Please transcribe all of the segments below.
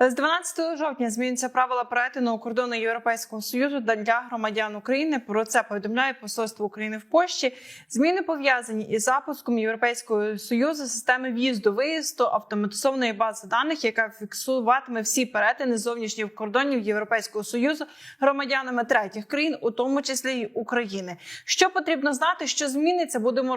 З 12 жовтня змінюються правила перетину кордону Європейського союзу для громадян України. Про це повідомляє посольство України в Польщі. Зміни пов'язані із запуском Європейського союзу системи в'їзду виїзду автоматизованої бази даних, яка фіксуватиме всі перетини зовнішніх кордонів Європейського союзу громадянами третіх країн, у тому числі й України. Що потрібно знати, що зміниться, будемо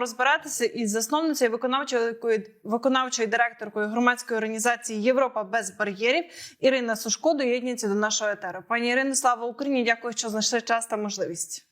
розбиратися із засновницею виконавчою виконавчою директоркою громадської організації Європа без бар'єрів Ірина Сушко доєднується до нашого етеру. Пані Ірино, слава Україні! Дякую, що знайшли час та можливість.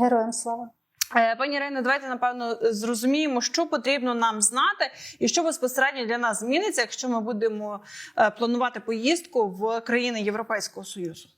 Героям слава. Е, Пані Ірино, давайте напевно зрозуміємо, що потрібно нам знати, і що безпосередньо для нас зміниться, якщо ми будемо е, планувати поїздку в країни Європейського союзу.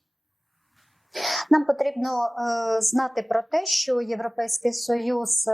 Нам потрібно е, знати про те, що Європейський Союз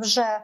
вже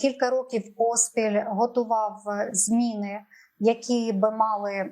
кілька років поспіль готував зміни, які би мали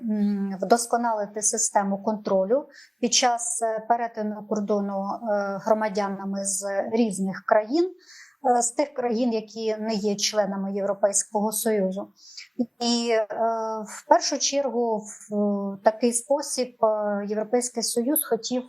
вдосконалити систему контролю під час е, перетину кордону е, громадянами з різних країн. е, З тих країн, які не є членами Європейського союзу, і в першу чергу в такий спосіб Європейський Союз хотів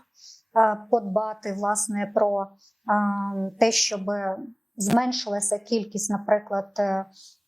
подбати власне про те, щоб зменшилася кількість, наприклад,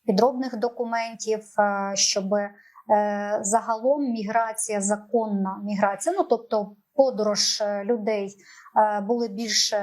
підробних документів, е, щоб е, загалом міграція, законна міграція, ну тобто подорож е, людей були більш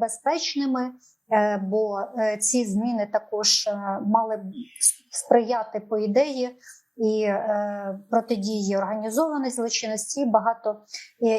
безпечними. Бо ці зміни також мали сприяти по ідеї і протидії організованої злочинності, і багато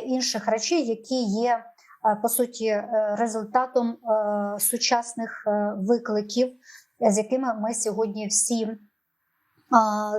інших речей, які є по суті результатом сучасних викликів, з якими ми сьогодні всі е,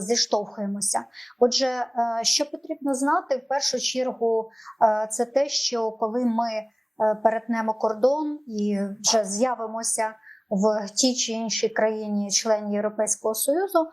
зіштовхуємося. Отже, е, що потрібно знати в першу чергу, е, це те, що коли ми е, перетнемо кордон і вже з'явимося в тій чи іншій країні, члені Європейського Союзу,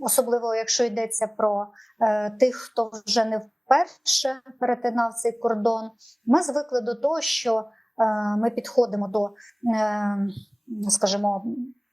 особливо якщо йдеться про е, тих, хто вже не вперше перетинав цей кордон, ми звикли до того, що е, ми підходимо до, е, скажімо,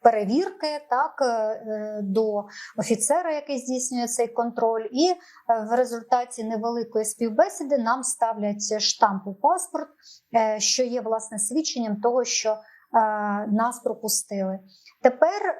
перевірки, так е, до офіцера, який здійснює цей контроль, і е, в результаті невеликої співбесіди нам ставлять штамп у паспорт, е, що є власне свідченням того, що нас пропустили. Тепер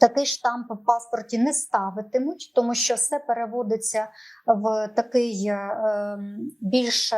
такий штамп в паспорті не ставитимуть, тому що все переводиться в такий ем, більш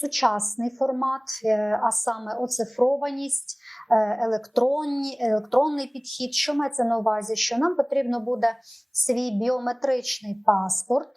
сучасний формат, е, а саме оцифрованість, е, електронні, електронний підхід. Що мається на увазі? Що нам потрібно буде свій біометричний паспорт.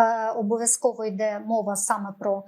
Е, Обов'язково йде мова саме про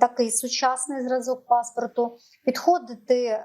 такий сучасний зразок паспорту. Підходити,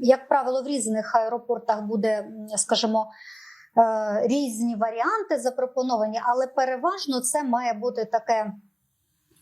як правило, в різних аеропортах буде, скажімо, різні варіанти запропоновані, але переважно це має бути таке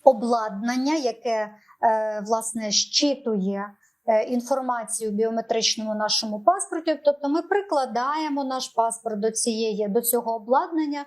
обладнання, яке е, власне щитує е, інформацію в біометричному нашому паспорті. Тобто ми прикладаємо наш паспорт до цієї до цього обладнання,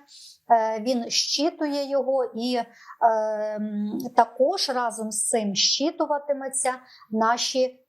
е, він щитує його і е, також разом з цим щитуватиметься наші.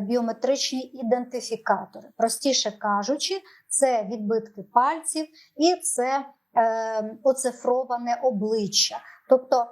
Біометричні ідентифікатори, простіше кажучи, це відбитки пальців і це е, оцифроване обличчя. Тобто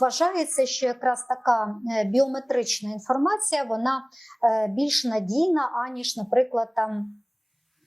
вважається, що якраз така е, біометрична інформація вона е, більш надійна, аніж, наприклад, там.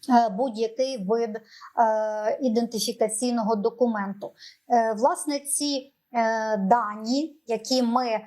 е, Будь-який вид е, ідентифікаційного документу. Е, власне, ці е, дані, які ми е,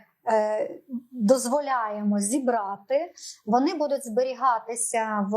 дозволяємо зібрати, вони будуть зберігатися в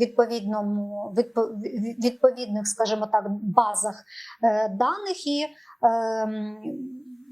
відповідному відповідних, скажімо так, базах е, даних і е,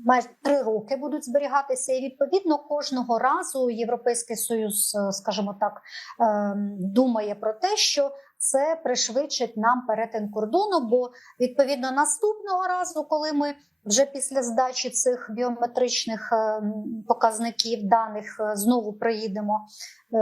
майже три роки будуть зберігатися. І відповідно кожного разу Європейський Союз, е, скажімо так, е, думає про те, що це пришвидшить нам перетин кордону. Бо відповідно наступного разу, коли ми вже після здачі цих біометричних е, показників даних е, знову приїдемо е,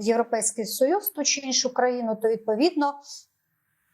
в Європейський Союз, ту чи іншу країну, то відповідно.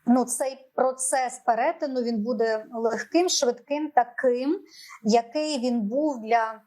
Ну, цей процес перетину він буде легким, швидким, таким, який він був для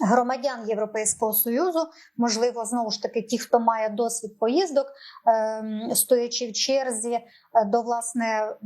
громадян Європейського Союзу, можливо, знову ж таки, ті, хто має досвід поїздок, ем, стоячи в черзі е, до власне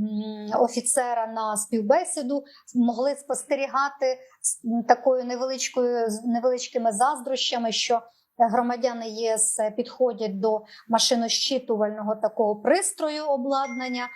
офіцера на співбесіду, могли спостерігати з такою невеличкою невеличкими заздрощами, що громадяни ЄС підходять до машинощитувального такого пристрою обладнання,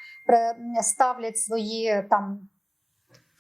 ставлять свої там.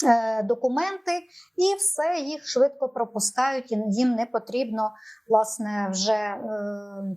Е, Документи і все їх швидко пропускають, і їм не потрібно власне вже е,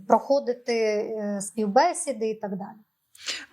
проходити е, співбесіди і так далі.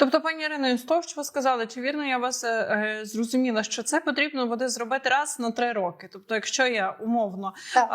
Тобто, пані Ірино, з того, що ви сказали, чи вірно я вас е, е, зрозуміла, що це потрібно буде зробити раз на три роки. Тобто, якщо я умовно е,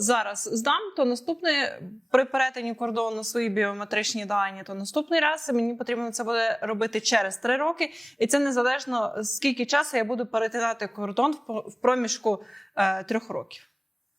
зараз здам, то наступне при перетині кордону свої біометричні дані, то наступний раз мені потрібно це буде робити через три роки, і це незалежно скільки часу я буду перетинати кордон в проміжку е, трьох років.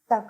Так.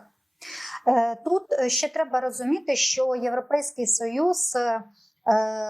Е, Тут ще треба розуміти, що Європейський Союз е,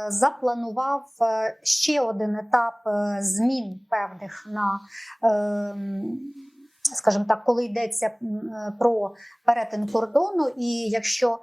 запланував е, ще один етап е, змін певних на, е, скажімо так, коли йдеться е, про перетин кордону, і якщо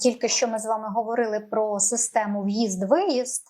тільки що ми з вами говорили про систему в'їзд-виїзд,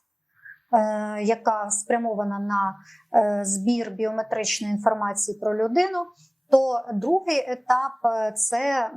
е, яка спрямована на е, збір біометричної інформації про людину, то другий етап е, це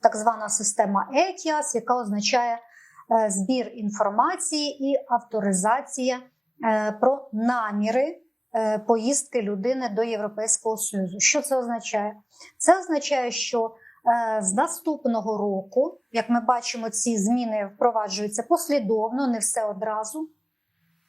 так звана система ETIAS, яка означає е, збір інформації і авторизація е, про наміри е, поїздки людини до Європейського Союзу. Що це означає? Це означає, що е, з наступного року, як ми бачимо, ці зміни впроваджуються послідовно, не все одразу.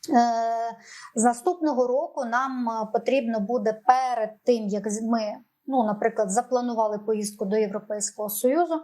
Е, З наступного року нам е, потрібно буде перед тим, як ми, ну, наприклад, запланували поїздку до Європейського Союзу.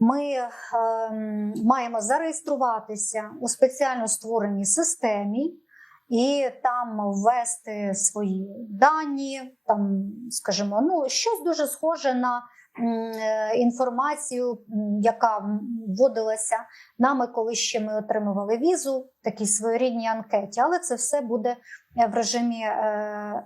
Ми ем, маємо зареєструватися у спеціально створеній системі і там ввести свої дані, там, скажімо, ну, щось дуже схоже на е, інформацію, яка вводилася нами, коли ще ми отримували візу, такі своєрідні анкеті, але це все буде е, в режимі е,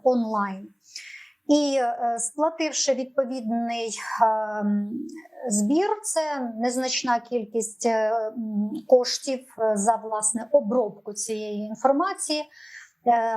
онлайн. І е, сплативши відповідний е, збір, це незначна кількість е, коштів за власне обробку цієї інформації.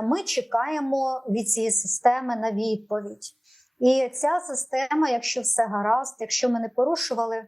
Ми чекаємо від цієї системи на відповідь. І ця система, якщо все гаразд, якщо ми не порушували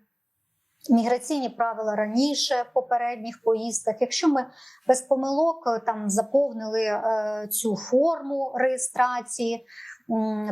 міграційні правила раніше в попередніх поїздках, якщо ми без помилок там заповнили цю форму реєстрації,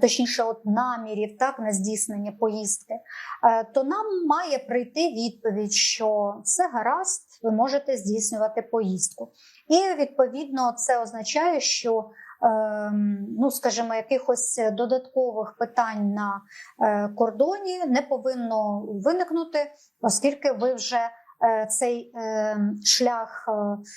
точніше, от намірів так на здійснення поїздки, е, то нам має прийти відповідь, що все гаразд, ви можете здійснювати поїздку. І відповідно це означає, що ем, ну, скажімо, якихось додаткових питань на е, кордоні не повинно виникнути, оскільки ви вже е, цей е, шлях.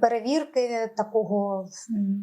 Перевірки такого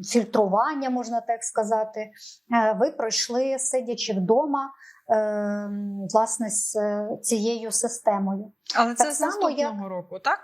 фільтрування, можна так сказати, е, ви пройшли сидячи вдома, е, власне, з е, цією системою. Але це Так з наступного як... року, так?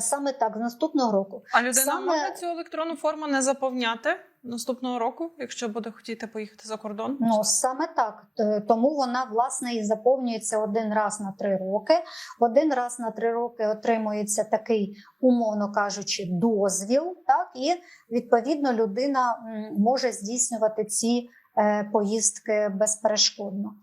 Саме так, з наступного року. А людина Саме- може цю електронну форму не заповняти наступного року, якщо буде хотіти поїхати за кордон? Ну саме так. Тому вона власне і заповнюється один раз на три роки. Один раз на три роки отримується такий, умовно кажучи, дозвіл. Так і відповідно людина може здійснювати ці е, поїздки безперешкодно.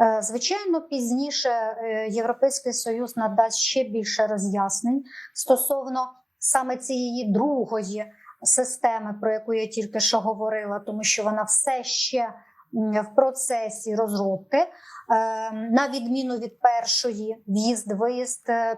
Е, Звичайно, пізніше е, Європейський Союз надасть ще більше роз'яснень стосовно саме цієї другої системи, про яку я тільки що говорила, тому що вона все ще в процесі розробки, Е, на відміну від першої в'їзд-виїзд, е,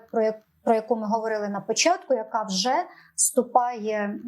про яку ми говорили на початку, яка вже вступає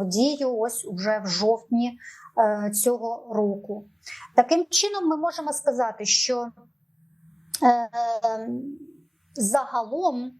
в дію ось уже в жовтні е, цього року. Таким чином, ми можемо сказати, що е, загалом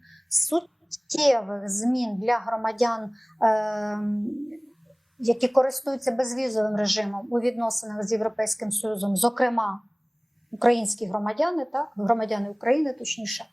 суттєвих змін для громадян, е, які користуються безвізовим режимом у відносинах з Європейським Союзом, зокрема українські громадяни, так, громадяни України, точніше,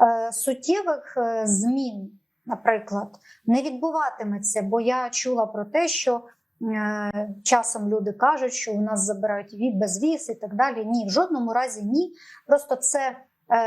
е, суттєвих е, змін, наприклад, не відбуватиметься, бо я чула про те, що е, часом люди кажуть, що у нас забирають безвіз і так далі. Ні, в жодному разі ні. Просто це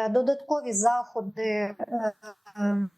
додаткові заходи е, е,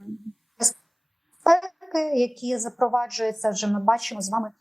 безпеки, які запроваджуються. Вже ми бачимо з вами,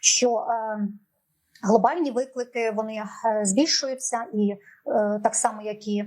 що е, глобальні виклики вони е, збільшуються, і е, так само, як і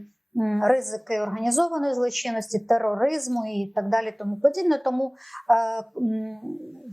ризики організованої злочинності, тероризму і так далі, тому подібне. Тому е,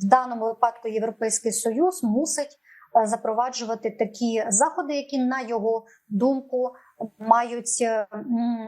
в даному випадку Європейський Союз мусить е, запроваджувати такі заходи, які на його думку мають е,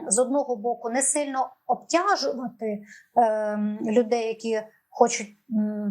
з одного боку не сильно обтяжувати е, людей, які хочуть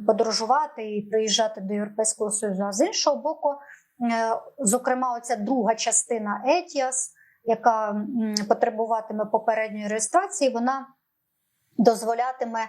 подорожувати і приїжджати до Європейського Союзу, а з іншого боку, е, зокрема, оця друга частина ETIAS, яка потребуватиме попередньої реєстрації, вона дозволятиме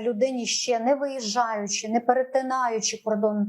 людині ще не виїжджаючи, не перетинаючи кордон,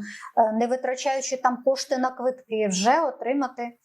не витрачаючи там кошти на квитки, вже отримати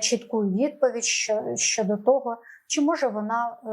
чітку відповідь що- щодо того, чи може вона е,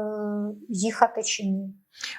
їхати чи ні.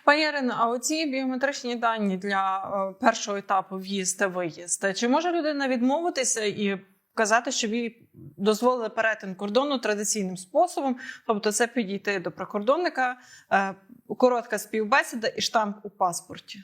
Пані Ірино, а оці біометричні дані для е, першого етапу в'їзд та виїзд, чи може людина відмовитися і казати, що їй дозволили перетин кордону традиційним способом, тобто це підійти до прикордонника, е, коротка співбесіда і штамп у паспорті?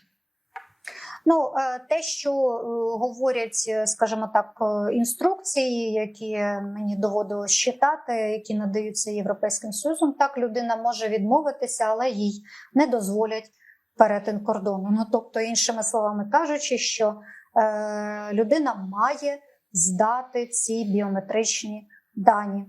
Ну, е, те, що е, говорять, е, скажімо так, інструкції, які мені доводилось читати, які надаються Європейським Союзом, так людина може відмовитися, але їй не дозволять перетин кордону. Ну, тобто, іншими словами кажучи, що е, людина має здати ці біометричні дані.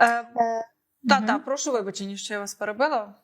Е, Е, та, мгм. та, прошу вибачення, що я вас перебила.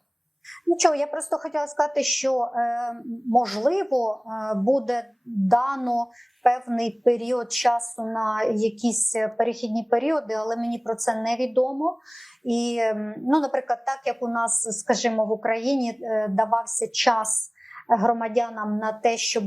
Нічого, я просто хотіла сказати, що е, можливо е, буде дано певний період часу на якісь е, перехідні періоди, але мені про це невідомо. І, ну, наприклад, так як у нас, скажімо, в Україні е, давався час громадянам на те, щоб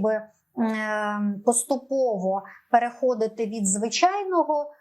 поступово переходити від звичайного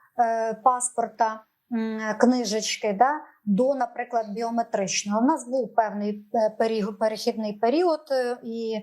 паспорта книжечки да, до, наприклад, біометричного. У нас був певний е, перехідний період, е, і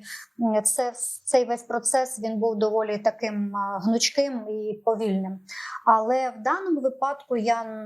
це, цей весь процес він був доволі таким гнучким і повільним. Але в даному випадку я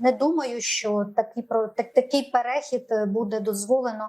не думаю, що такий, про- так- такий перехід е, буде дозволено,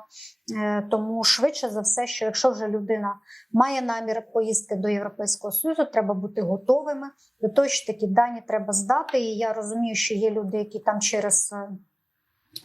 Е, тому швидше за все, що якщо вже людина має намір поїздки до Європейського Союзу, треба бути готовими до того, що такі дані треба здати. І я розумію, що є люди, які там через е,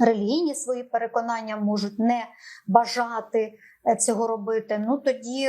релігійні свої переконання можуть не бажати цього робити. Ну тоді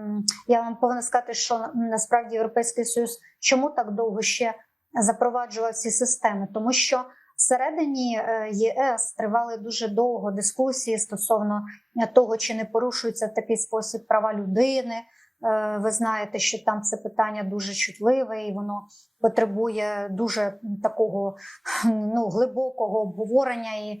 я вам повинна сказати, що насправді Європейський Союз чому так довго ще запроваджував ці системи, тому що. Всередині е, ЄС тривали дуже довго дискусії стосовно е, того, чи не порушуються в такий спосіб права людини. Е, Ви знаєте, що там це питання дуже чутливе, і воно потребує дуже такого ну, глибокого обговорення. І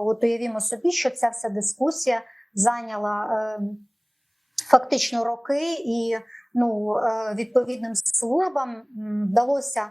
от уявімо собі, що ця вся дискусія зайняла фактично роки, і ну, відповідним службам вдалося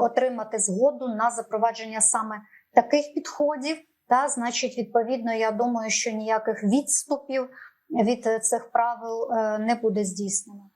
отримати згоду на запровадження саме таких підходів. Та, значить, відповідно, я думаю, що ніяких відступів від е, цих правил е, не буде здійснено.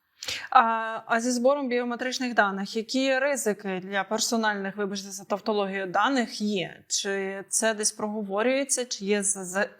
А, а зі збором біометричних даних, які ризики для персональних, вибачте за тавтологію даних є? Чи це десь проговорюється, чи є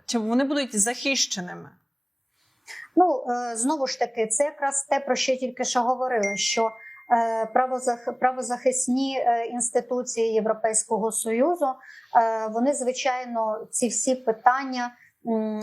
чи вони будуть захищеними? Ну е, знову ж таки, це якраз те, про що я тільки що говорила, що правозахисні е, інституції Європейського союзу е, вони звичайно ці всі питання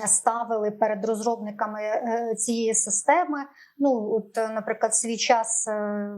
ставили перед розробниками е, цієї системи. Ну, от, е, наприклад, свій час е,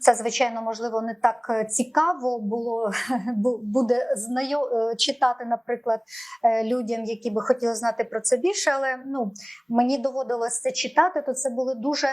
це звичайно можливо не так цікаво було буде знайо е, читати, наприклад, е, людям, які би хотіли знати про це більше, але ну мені доводилось це читати, то це були дуже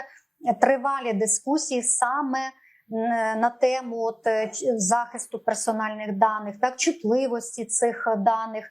тривалі дискусії саме на тему от, е, захисту персональних даних, так чутливості цих даних,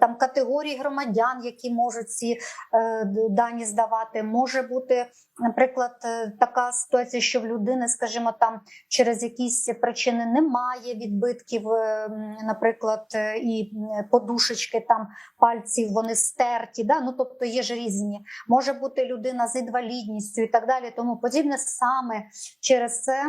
там категорії громадян, які можуть ці е, дані здавати. Може бути, наприклад, е, така ситуація, що в людини, скажімо, там через якісь причини немає відбитків, е, наприклад, е, і подушечки там пальців вони стерті. Да? Ну тобто є ж різні. Може бути людина з інвалідністю і так далі. Тому подібне саме через це.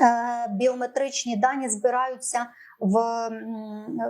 Е, Біометричні дані збираються в,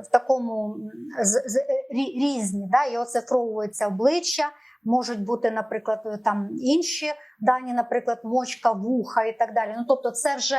в такому з, з, рі- різні, да, і оцифровується обличчя, можуть бути, наприклад, там інші дані, наприклад, мочка, вуха і так далі. Ну тобто, це вже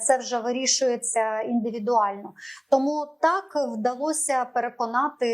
це вже вирішується індивідуально. Тому так вдалося переконати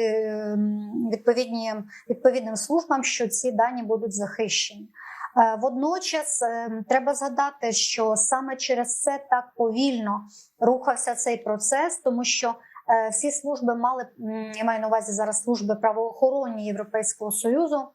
відповідні відповідним службам, що ці дані будуть захищені. Е, Водночас е, треба згадати, що саме через це так повільно рухався цей процес, тому що е, всі служби мали я маю на увазі зараз служби правоохоронні Європейського союзу.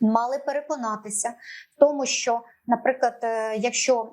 Мали переконатися в тому, що, наприклад, е, якщо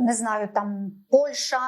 не знаю, там Польща,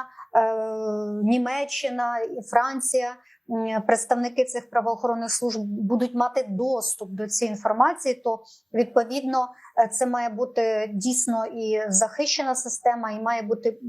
Німеччина Франція, представники цих правоохоронних служб будуть мати доступ до цієї інформації, то відповідно е, це має бути дійсно і захищена система, і має бути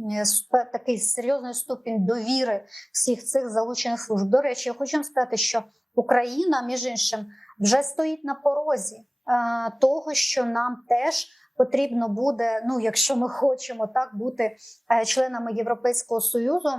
такий серйозний ступінь довіри всіх цих залучених служб. До речі, я хочу сказати, що Україна, між іншим, вже стоїть на порозі е, того, що нам теж потрібно буде, ну якщо ми хочемо так бути е, членами Європейського союзу.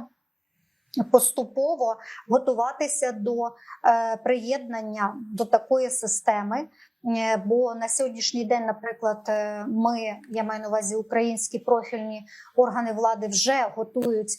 Поступово готуватися до е, приєднання до такої системи, Е, бо на сьогоднішній день, наприклад, е, ми, я маю на увазі українські профільні органи влади, вже готують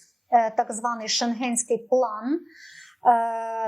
так званий шенгенський план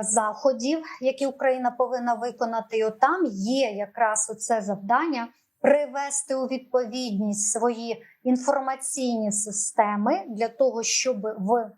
заходів, які Україна повинна виконати. І от там є якраз оце завдання привести у відповідність свої інформаційні системи для того, щоб в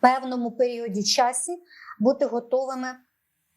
певному періоді часі бути готовими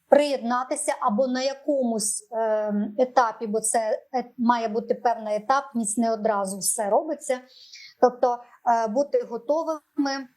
приєднатися або на якомусь е, етапі, бо це е, має бути певна етапність, не одразу все робиться. Тобто е, бути готовими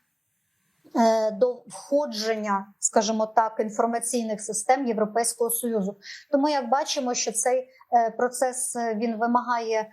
до входження, скажімо так, інформаційних систем Європейського союзу. Тому як бачимо, що цей е, процес е, він вимагає,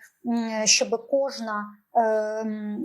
щоб кожна е, е,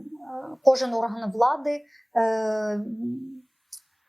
кожен орган влади. е,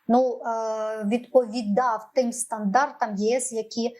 Ну, е, відповідав тим стандартам ЄС, які е,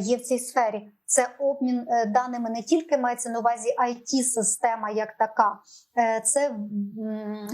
є в цій сфері. Це обмін е, даними не тільки мається на увазі it система як така, Е, це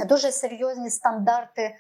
дуже серйозні стандарти, е,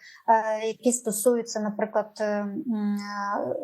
які стосуються, наприклад, е, е,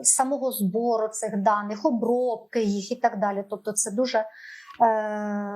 самого збору цих даних, обробки їх і так далі. Тобто, це дуже е,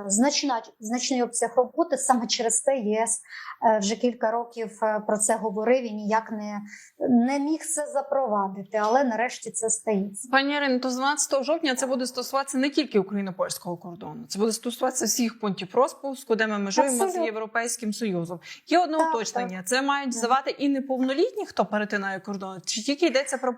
значна, значний обсяг роботи. Саме через це ЄС е, вже кілька років е, про це говорив і ніяк не, не міг це запровадити, але нарешті це стається. Пані Ірино, то з 12 жовтня це буде стосуватися не тільки україно-польського кордону, це буде стосуватися всіх пунктів розпуску, де ми межуємо з Європейським Союзом. Є одне Так, уточнення: це мають здавати і неповнолітні, хто перетинає кордон, чи тільки йдеться про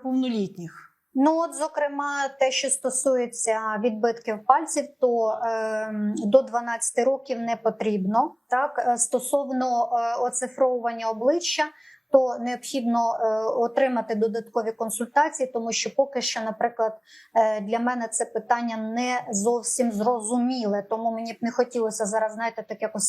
повнолітніх? Ну, от, зокрема, те, що стосується відбитків пальців, то е, до 12 років не потрібно. Так, Е, стосовно е, оцифровування обличчя, то необхідно е, отримати додаткові консультації, тому що поки що, наприклад, е, для мене це питання не зовсім зрозуміле. Тому мені б не хотілося зараз, знаєте, так якось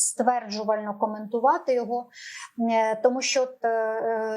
стверджувально коментувати його, Е, тому що, от,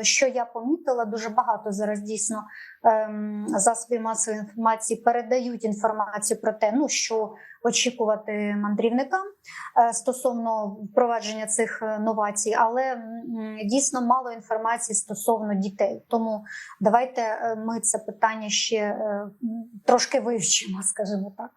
що я помітила, дуже багато зараз дійсно ем, засоби масової інформації передають інформацію про те, ну що очікувати мандрівникам е, стосовно впровадження цих е, новацій, але дійсно мало інформації стосовно дітей. Тому давайте е, ми це питання ще трошки вивчимо, скажімо так.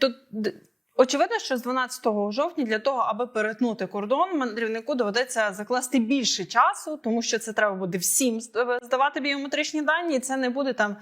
Тут очевидно, що з 12 жовтня для того, аби перетнути кордон, мандрівнику доведеться закласти більше часу, тому що це треба буде всім здавати біометричні дані, і це не буде там.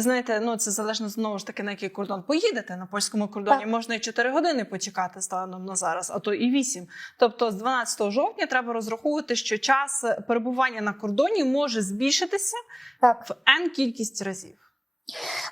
Знаєте, ну це залежно знову ж таки на який кордон поїдете. На польському кордоні Так. можна і 4 години почекати станом на зараз, а то і 8. Тобто з 12 жовтня треба розраховувати, що час перебування на кордоні може збільшитися Так. в N кількість разів.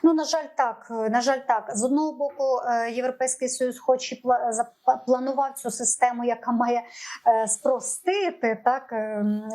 Ну, на жаль, так. е, На жаль, так. З одного боку, е, Європейський Союз, хоч і планував цю систему, яка має е, спростити так,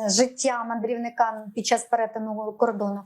життя мандрівникам під час перетину кордону.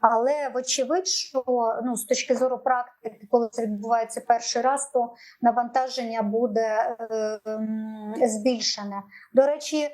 Але вочевидь, що ну, з точки зору практики, коли це відбувається перший раз, то навантаження буде збільшене. До речі,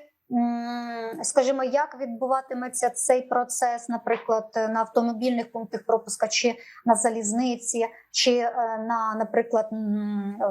скажімо, як відбуватиметься цей процес, наприклад, на автомобільних пунктах пропуска, чи на залізниці, чи е, на, наприклад,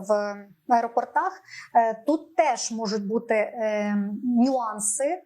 в аеропортах, Е, тут теж можуть бути е, нюанси.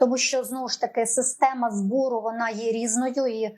Тому що знову ж таки система збору вона є різною, і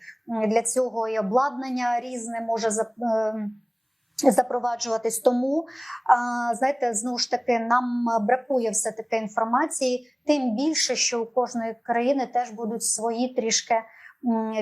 для цього і обладнання різне може зап- е, запроваджуватись. Тому знаєте, знову ж таки, нам бракує все таки інформації, тим більше, що у кожної країни теж будуть свої трішки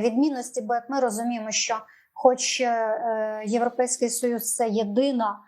відмінності, бо як ми розуміємо, що хоч е, Європейський Союз це єдина,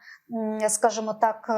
скажімо так.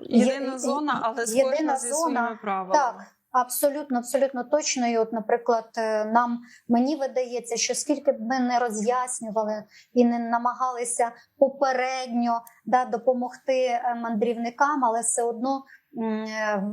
Єдина зона, але єдина кожна зі зона, своїми правилами. Так, абсолютно, абсолютно точно. І от, наприклад, е, нам мені видається, що скільки б ми не роз'яснювали і не намагалися попередньо да, допомогти е, мандрівникам, але все одно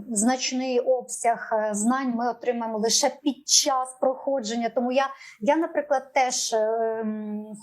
значний обсяг е, знань ми отримаємо лише під час проходження. Тому я, я наприклад, теж е,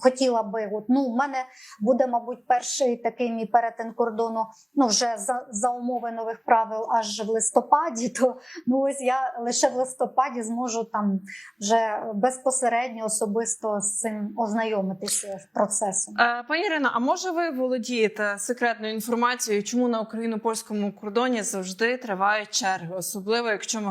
хотіла би, от, ну, в мене буде, мабуть, перший такий мій перетин кордону ну вже за, за умови нових правил аж в листопаді, то ну ось я лише в листопаді зможу там вже безпосередньо особисто з цим ознайомитися з процесом. Е, Пані Ірина, а може ви володієте секретною інформацією, чому на україно-польському кордоні завжди тривають черги, особливо якщо ми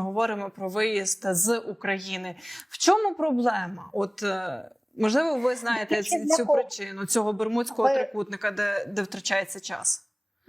говоримо про виїзд з України? В чому проблема? От е, можливо, ви знаєте для цю кого? причину цього бермудського Ви- трикутника, де, де втрачається час?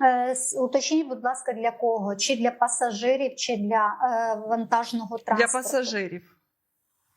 Е, Уточніть, будь ласка, для кого? Чи для пасажирів, чи для е, вантажного Для пасажирів.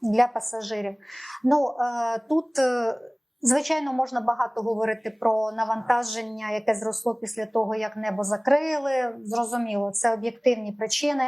для пасажирів. Ну е, тут, е, звичайно, можна багато говорити про навантаження, яке зросло після того, як небо закрили. Зрозуміло, це об'єктивні причини.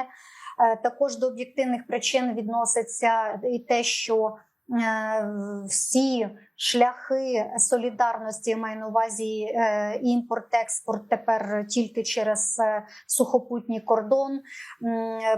Е, Також до об'єктивних причин відноситься і те, що е, всі шляхи солідарності маю на увазі е, імпорт-експорт тепер тільки через сухопутній кордон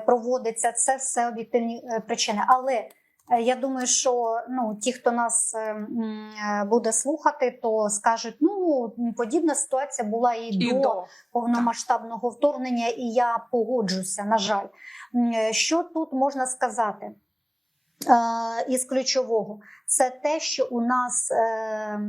проводиться. Це все об'єктивні причини. Але Я думаю, що ну ті, хто нас е, е, буде слухати, то скажуть: ну подібна ситуація була і, І до, до. повномасштабного вторгнення, і я погоджуся. На жаль, е, що тут можна сказати? Е, Із ключового це те, що у нас е,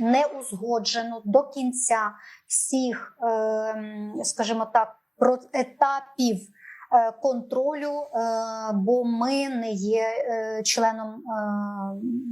не узгоджено до кінця всіх, е, скажімо так, етапів е, контролю, е, бо ми не є е, членом е,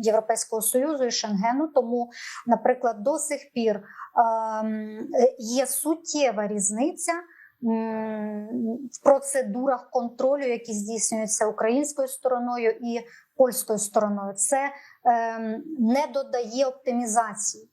Європейського союзу і Шенгену. Тому, наприклад, до сих пір е, є суттєва різниця. В процедурах контролю, які здійснюються українською стороною і польською стороною, це е, не додає оптимізації,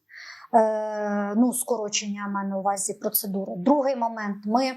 е, ну скорочення маю на увазі процедури. Другий момент: ми е,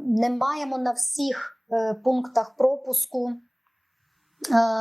не маємо на всіх е, пунктах пропуску, е,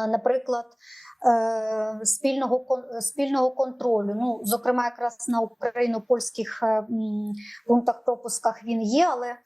наприклад, е, спільного спільного контролю. Ну, зокрема, якраз на україно-польських е, пунктах пропусках він є, але е,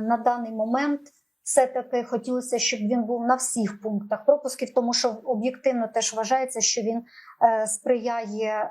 на даний момент. Все-таки хотілося, щоб він був на всіх пунктах пропусків, тому що об'єктивно теж вважається, що він е, сприяє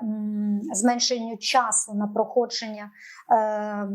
зменшенню часу на проходження е,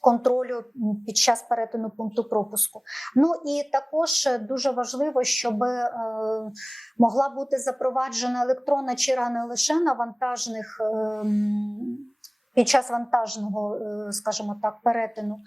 контролю під час перетину пункту пропуску. Ну і також дуже важливо, щоб е, могла бути запроваджена електронна черга не лише на вантажних. е, Під час вантажного, скажімо так, перетину, ну,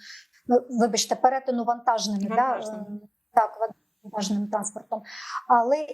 вибачте, перетину вантажними, Вантажним. Да, е, так, вантажним транспортом, але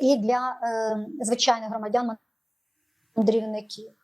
і для е, звичайних громадян мандрівників.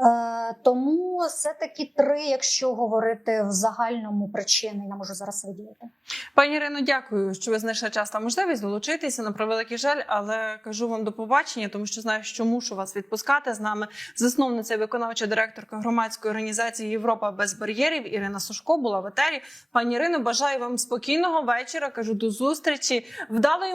Е, Тому це такі три, якщо говорити в загальному причини, я можу зараз виділити. Пані Ірино, дякую, що ви знайшли час та можливість долучитися на превеликий жаль, але кажу вам до побачення, тому що знаю, що мушу вас відпускати з нами. Засновниця і виконавча директорка громадської організації Європа без бар'єрів Ірина Сушко була в етері. Пані Ірино, бажаю вам спокійного вечора. Кажу до зустрічі, вдалої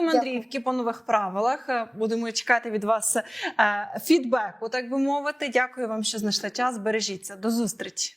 мандрівки по нових правилах. Е, Будемо чекати від вас е, фідбеку, так би мовити. Дякую вам, що знайшли час. Бережіться. До зустрічі.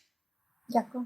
Дякую.